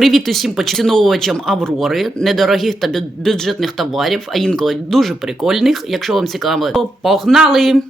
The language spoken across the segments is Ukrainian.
Привіт усім поціновувачам Аврори, недорогих та бюджетних товарів, а інколи дуже прикольних. Якщо вам цікаво, то погнали!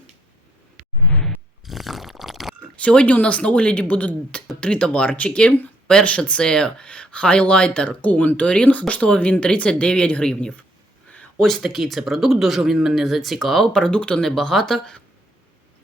Сьогодні у нас на огляді будуть три товарчики. Перше це хайлайтер контурінг. Коштував він 39 гривнів. Ось такий це продукт, дуже він мене зацікавив. Продукту небагато.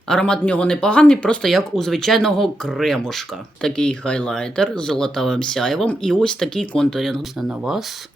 Аромат в нього непоганий, просто як у звичайного кремушка. Такий хайлайтер з золотавим сяйвом. І ось такий контурінг на вас.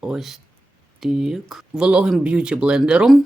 Ось так. Вологим б'юті блендером.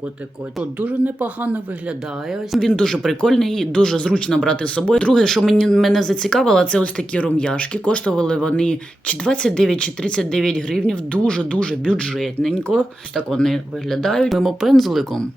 Котико. Дуже непогано виглядає. Ось Він дуже прикольний, і дуже зручно брати з собою. Друге, що мені, мене зацікавило, це ось такі рум'яшки. Коштували вони чи 29, чи 39 гривнів. Дуже-дуже бюджетненько. Ось так вони виглядають. Мимо пензликом.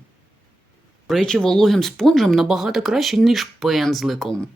Речі, вологим спонжем набагато краще, ніж пензликом.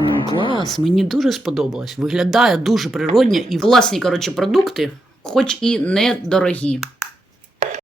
Ну, клас, мені дуже сподобалось. Виглядає дуже природньо і власні, коротше, продукти, хоч і недорогі.